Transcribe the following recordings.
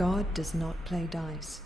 God does not play dice.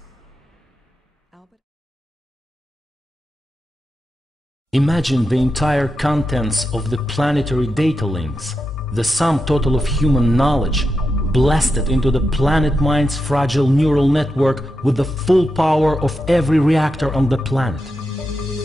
Imagine the entire contents of the planetary data links, the sum total of human knowledge, blasted into the planet mind's fragile neural network with the full power of every reactor on the planet.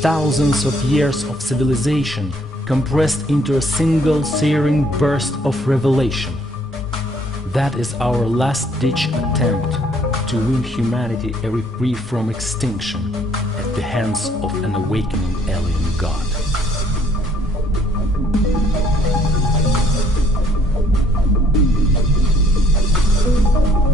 Thousands of years of civilization compressed into a single searing burst of revelation. That is our last ditch attempt to win humanity a reprieve from extinction at the hands of an awakening alien god.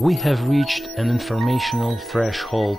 We have reached an informational threshold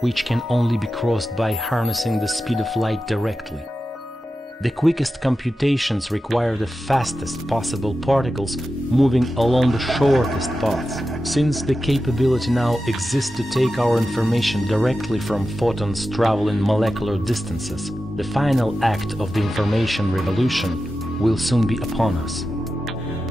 which can only be crossed by harnessing the speed of light directly. The quickest computations require the fastest possible particles moving along the shortest paths. Since the capability now exists to take our information directly from photons traveling molecular distances, the final act of the information revolution will soon be upon us.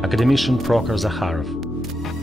Academician Prokhor Zakharov,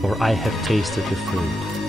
for I have tasted the fruit.